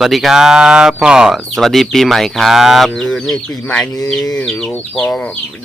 สวัสดีครับพ่อสวัสดีปีใหม่ครับเออนี่ปีใหม่นี้ลูกพอ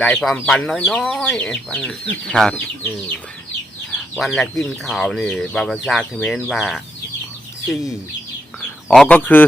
ได้ความปันน้อยๆปันครับเออวันแรกกินข่าวนี่บาบาซาเขมรว่าสี่อ๋อก็คือ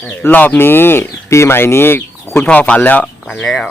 เออรอบนี้ปีใหม่นี้คุณพ่อฝันแล้ว ปันแล้ว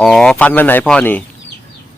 อ๋อฝันวันไหนพ่อนี่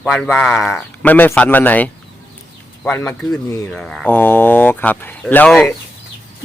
วันว่าไม่ไม่ฝันวันไหนวันมาคืนนี่แหละอ๋อครับ เออแล้วไป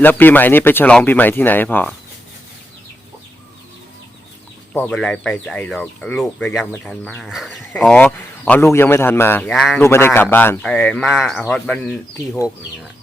แล้วปีใหม่นี้ไปฉลองปีใหม่ที่ไหนพ่อ พ่อเป็นไรไปใส่หรอกลูกก็ยังไม่ทันมาอ๋อ อ๋อลูกยังไม่ทันมา ยังลูกไม่ได้กลับบ้าน เออมาฮอตบันที่หกนี่นะ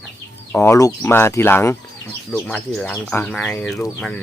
อ๋อลูกมาทีหลัง ลูกมาที่หลังอะปีใหม่ลูกมัน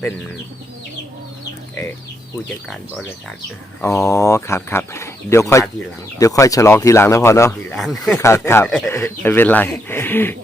เป็น เออ ผู้จัดการบริษัทอ๋อครับครับเดี๋ยวค่อย มาทีหลังเดี๋ยวค่อยฉลองทีหลังนะพ่อเนาะ ทีหลัง ครับครับไม่เป็นไร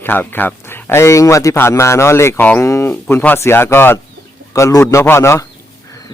ครับครับไอ้งวดที่ผ่านมาเนาะเลขของคุณพ่อเสือก็ก็หลุดเนาะพ่อเนาะ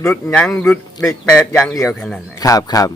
รุดยังรุดเด็กแปดอย่างเดียวแค่นั้นนะครับครับ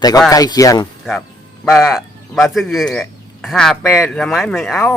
แต่ก็ว่าใกล้เคียง ครับบาบาซื้อห้าแปดทำไมไม่เอา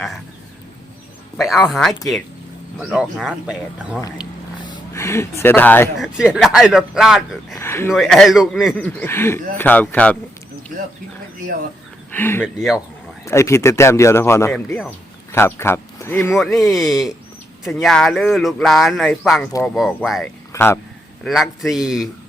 อะไปเอาหาเจ็ดมันออกหาแปดโอ้ย เสียดาย เสียดายเราพลาดหน่วยไอ้ลูกหนึ่งครับครับเลือกพิษไม่เดียวเม็ดเดียวโอ้ยไอ้ผิดแต่แต้มเดียวนะพ่อเนาะเต็มเดียว ครับครับนี่หมวดนี่สัญญาเลือลูกหลานไอ้ฟังพอบอกไว้ครับลักสี่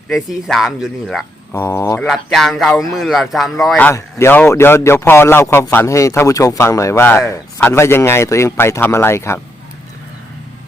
ได้สี่สามอยู่นี่ล่ะอ๋อรับจ้างเขามื่นละสามร้อยอะเดี๋ยวเดี๋ยวเดี๋ยวพ่อเล่าความฝันให้ท่านผู้ชมฟังหน่อยว่าเออฝันว่ายังไงตัวเองไปทำอะไรครับ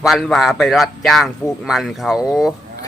วันว่าไปรับจ้างปลูกมันเขา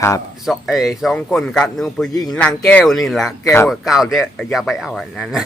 ครับ สองเออสองคนกับหนึงผู้หญิงนางแก้วนี่ล่ะแก้วครับเก้าวเด้อย่าไปเอาอันนั้นนะ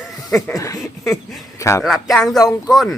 ครับรับจ้างสองคน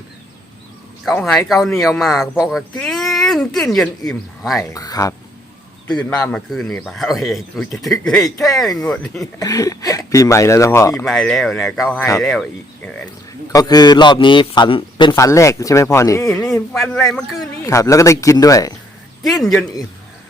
เขาหายเขาเหนียวมาพอก็กินกินจนอิ่มให้ครับ ตื่นมาเมื่อคืนนี่ป่ะเอ้ยกูจะทึกเลยแค่งวดนี้ปีใหม่แล้วนะพ่อ ปีใหม่แล้วเนี่ยเขาให้ครับ แล้วอีกเออ ก็คือรอบนี้ฝันเป็นฝันแรกใช่ไหมพ่อนี่นี่นี่วันอะไรเมื่อคืนนี้ครับ แล้วก็ได้กินด้วยกินจนอิ่ม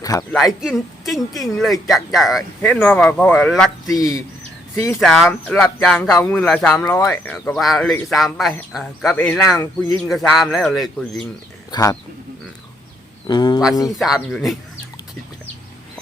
ครับ หลายกินจริง ๆ เลยจักจะเห็นว่าว่าเพราะว่าลักสี่สี่สามรับจ้างเขามือละสามร้อยก็ว่าเลขสามไปอะกับไอ้นั่งผู้หญิงก็สามแล้วเลขผู้หญิงครับอืมว่าสี่สามอยู่นี่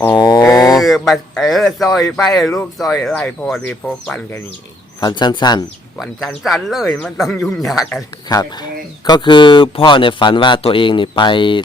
อ๋อเออบัดเออซอยไปลูกซอยไล่พอที่พอฟันแค่นี้ฝันสั้น วันสั้นๆเลยมันต้องยุ่งยากอะไรๆครับ ก็คือพ่อในยฝันว่าตัวเองนี่ไป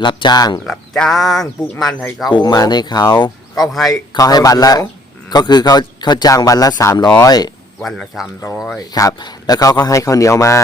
รับจ้างรับจ้างปลูกมันให้เขาปลูกมันให้เขา เขาให้เขาให้วันละข้าวเหนียวก็คือเขาเขาจ้างวันละสามร้อยวันละสามร้อยครับ แล้วเขาก็ให้ข้าวเหนียวมา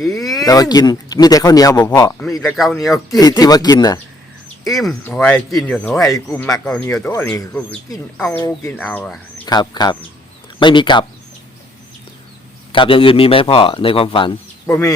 กินแล้วก็กินมีแต่ข้าวเหนียวบอกพ่อมีแต่ข้าวเหนียวกิที่นที่ว่ากินน่ะ อิ่มไว้กินอยู่หน่อยกูมักข้าวเหนียวตัวนี้กูก็กินเอากินเอาอะ ครับครับ ไม่มีกลับ กลับอย่างอื่นมีไหมพ่อในความฝัน บ่มี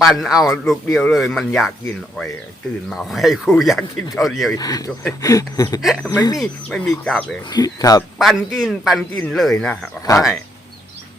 ปั่นเอาลูกเดียวเลย มันอยากกินอ้อยตื่นมาให้กูอยากกินข้าวเหนียวอีกด้วย ไม่มีไม่มีกลับเลย ครับ ปั่นกินปั่นกินเลยนะครับใช่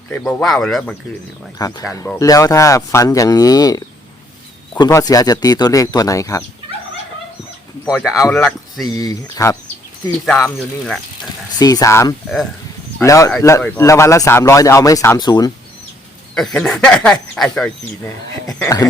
แต่บอกว่าแล้วเมื่อคืนนี่ว่าครับการบอกแล้วถ้าฝันอย่างนี้ คุณพ่อเสียจะตีตัวเลขตัวไหนครับ พอจะเอาหลักสี่ครับสี่สามอยู่นี่แหละสี่สามเออแล้วไอ้แล้วซอยพอแล้ววันละสามร้อยเอาไหมสามศูนย์เออ ขนาดนั้นไอ้ซอยจีนเนี่ย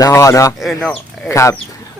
นะพ่อเนาะเออเนาะเออครับ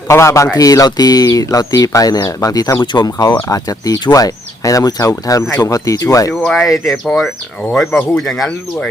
เพราะว่าบางทีเราตีเราตีไปเนี่ย บางทีท่านผู้ชมเขาอาจจะตีช่วย ให้ท่านผู้ชมท่านผู้ชมเขาตีช่วยช่วย แต่พอโอ้ยบาฮูอย่างนั้นด้วย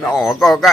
หนอก็ก็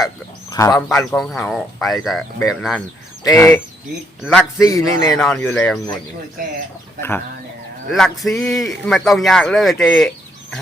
ครับความปันของเขาไปกับแบบนั้นแต่ครับพิษลักซี่นี่แน่นอนอยู่แล้วงวดนี้ช่วยแก้ปัญครับหาเนี่ยนะลักซี่ไม่ต้องยากเลยแต่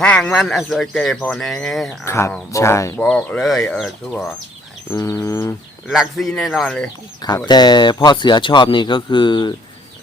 ห้างมันอสวยเกพอแน่ครับอ้าวบอกใช่ บอกเลยเออทั่วอืมลักซี่แน่นอนเลย ครับ แต่พ่อเสือชอบนี่ก็คือ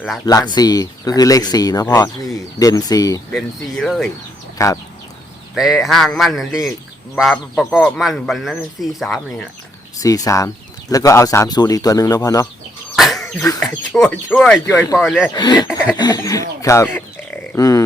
ลักหลักสี่ก็คือเลขสี่นะพ่อเลขสี่เด่นสี่เด่นสี่เลย ครับ แต่ห้างมันนั่นนี่บาประกอบมันบันนั้นสี่สามนี่แหละสี่สามแล้วก็เอาสามศูนย์อีกตัวหนึ่งนะพ่อเนาะช่วยช่วยช่วยพ่อเลย ครับ อืม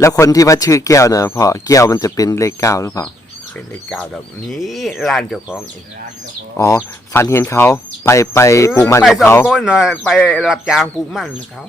แล้วคนที่ว่าชื่อแก้วนะพ่อแก้วมันจะเป็นเลขเก้าหรือเปล่าเป็นเลขเก้าดอกนี้ร้านเจ้าของเองร้านเจ้าของอ๋อฝันเห็นเขาไปไปปลูกมันไปกับสอเขางคนหน่อยไปรับจ้างปลูกมันเขา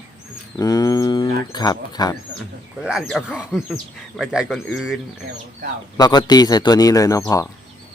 อืมครับครับคนร้านเจ้าของไม่ใช่คนอื่นแก้วเก้าเราก็ตีใส่ตัวนี้เลยเนาะพ่อ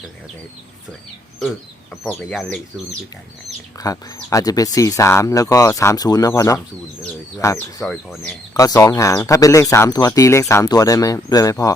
ก็แล้วแต่สวยเออพ่อกับย่านเลขศูนย์คือกันนะครับ อาจจะเป็นสี่สามแล้วก็สามศูนย์นะพ่อเนาะสามศูนย์เลย ครับ ซอยพ่อเนี่ยก็สองหาง ถ้าเป็นเลขสามตัวตีเลขสามตัวได้ไหมด้วยไหมพ่อ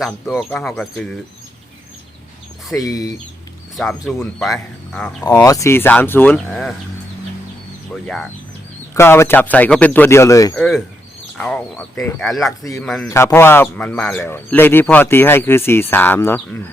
สามตัวก็เขาก็ซื้อสี่สามศูนย์ไปเอาอ๋อสี่สามศูนย์เออบ่อยาก ก็เอามาจับใส่ก็เป็นตัวเดียวเลย เออ เอาโอเคอันหลักสี่มันครับ เพราะว่ามันมาแล้วเลขที่พ่อตีให้คือสี่สามเนาะอืม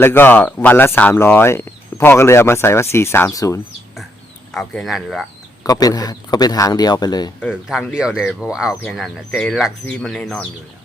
แล้วก็วันละสามร้อยพ่อก็เลยเอามาใส่ว่าสี่สามศูนย์เอาแค่นั้นละ ก็เป็นก็เป็นหางเดียวไปเลย เออทางเดียวเลยเพราะว่าเอาแค่นั้นนะแต่หลักสี่มันแน่นอนอยู่แล้ว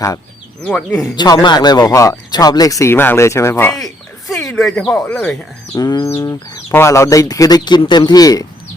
ครับ งวดนี้ชอบมากเลยบอกพ่อชอบเลขสี่มากเลยใช่ไหมพ่อสี่สี่เลยเฉพาะเลย อืมเพราะว่าเราได้คือได้กินเต็มที่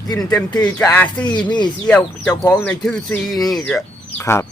กินเต็มที่ก็อาซี่นี่เสี่ยวเจ้าของในชื่อซีนี่ก็ครับ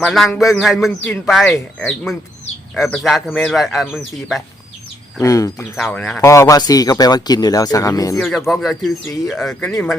มานั่งเบิ้งให้มึงกินไปไอ้มึงเออภาษาเขมรว่าอ่ามึงซีไป อืม กินข้าวนะเพราะว่าซีก็แปลว่ากินอยู่แล้วสักคำเมนเสี่ยวเจ้าของก็ชื่อซีเออก็นี่มัน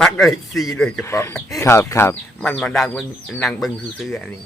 มักเลยซีโดยเฉพาะครับครับมันมาดังมันนั่งเบิ้งซื่อๆอันนี้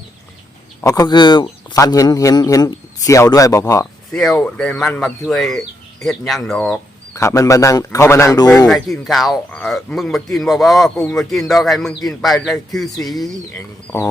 อ๋อก็คือฟันเห็นเห็นเห็นเสี่ยวด้วยบอกพ่อเสี่ยวแต่มันมาช่วยเฮ็ดหย่างดอกครับ มันมานั่งเข้ามานั่งดู เบิ่ให้กินข้าวเออมึงมากินบ่บ่กูมากินดอกให้มึงกินไปแล้วชื่อสีอันนี้อ๋อ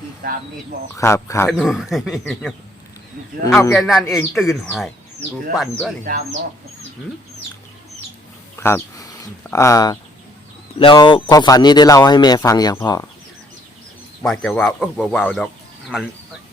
ที่ตามนี่บอก ครับครับดูลูกเสือ เอาแค่นั้นเองตื่นหายลูกเสือปั่นด้วยนี่ที่ตามบอกครับ อ่า แล้วความฝันนี้ได้เล่าให้แม่ฟังอย่างพ่อว่าจะว่าวเออบ่ว่าวดอกมัน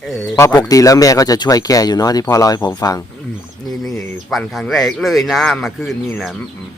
เออเพราะปกติแล้วแม่ก็จะช่วยแก้อยู่เนาะที่พ่อเล่าให้ผมฟังอืมนี่นี่ฟันครั้งแรกเลยนะมาคืนนี่นะอืม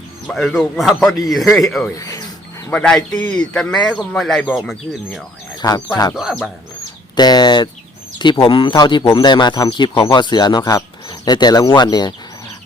ลูกมาพอดีเลยเอ้ยบ่ได้ตีแต่แม่ก็ไม่ได้บอกมาคืนนี่อ๋อครับฟันครับตัวบ้างแต่ ที่ผมเท่าที่ผมได้มาทำคลิปของพ่อเสือเนาะครับ ในแต่ละงวดเนี่ย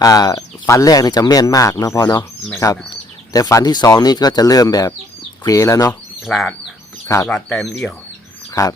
อ่าฝันแรกเนี่ยจะแม่นมากเนาะพ่อเนาะแม่นครับนะแต่ฝันที่สองนี่ก็จะเริ่มแบบเขวแล้วเนาะพลาดครับ พลาดแต้มเดียว ครับ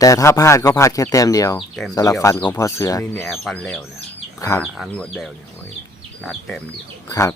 แต่ถ้าพลาดก็พลาดแค่แต้มเดียวแต้มเดียว สำหรับฝันของพ่อเสือ นี่แหน่ฟันแล้วนะครับอ่างวดเดียวเนี่ยโอ้ยพลาดแต้มเดียว ครับ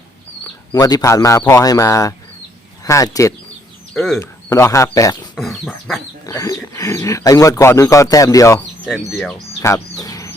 งวดที่ผ่านมาพ่อให้มาห้าเจ็ดเออมันออกห้าแปดไอ้งวดก่อนนึงก็แต้มเดียวแต้มเดียว ครับ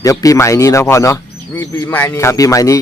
เดี๋ยวปีใหม่นี้เนาะพ่อเนาะนี่ปีใหม่นี่ครับปีใหม่นี้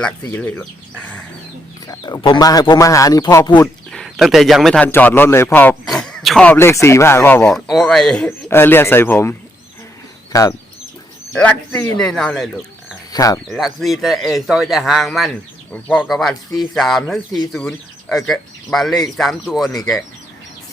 หลักสี่เลยเหรอผมมาผมมาหานี่พ่อพูด ตั้งแต่ยังไม่ทันจอดรถเลยพ่อชอบเลขสี่มากพ่อบอกโอ้ยเออเรียกใส่ผม ครับหลักสี่แน่นอนเลยลูกครับหลักสี่แต่เอซอยแต่ห่างมันพ่อกับว่าสี่สามทั้งสี่ศูนย์เออก็บานเลขสามตัวนี่แก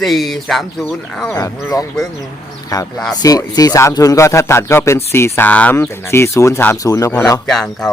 สี่สามศูนย์เอ้าครับ ลองเบิ้ง ครับพลาดสี่ต่ออีก สี่สามศูนย์ก็ถ้าตัดก็เป็นสี่สามเป็นนั้นสี่ศูนย์สามศูนย์นะพ่อรัเนาะ บจ้างเขา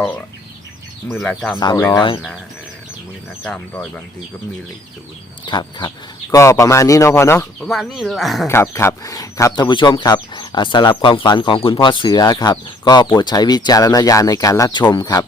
มือละสามสามร้ร้ออยยนะเออมือละสามร้อยบางทีก็มีเลขศูนย์ครับครับก็ประมาณนี้เนาะพ่อเนาะ ประมาณนี้ละ ครับครับครับท่านผู้ชมครับอ่าสลับความฝันของคุณพ่อเสือครับ ก็โปรดใช้วิจารณญาณในการรับชมครับ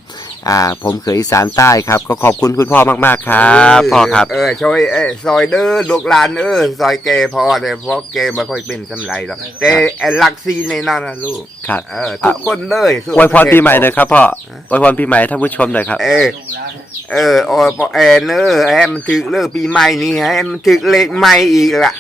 อ่า ผมเขยอีสานใต้ครับ ก็ขอบคุณคุณพ่อมากๆครับพ่อครับเออช่วยเออซอยเด้อลูกหลานเออซอยแกพอแต่เพราะแกไม่ค่อยเป็นสำไรหรอกแต่ไอ้หลักซีในนั้นนะลูกครับเออทุกคนเลยทั่อวยพรปีใหม่หเลน่อยครับพ่ออวยพรปีใหม่ให้ท่านผู้ชมหน่อยครับ เออลูกหลานเออโอ้ยพอเออเนอให้มันถึกเลิกปีใหม่นี้ให้มันถึกเลขใหม่อีกละ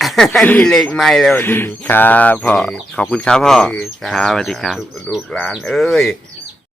มีเลขใหม่แล้วทีนี้ครับพ่อเออขอบคุณครับพ่อเออครับสวัสดีครับลูกหลาน เอ้ยค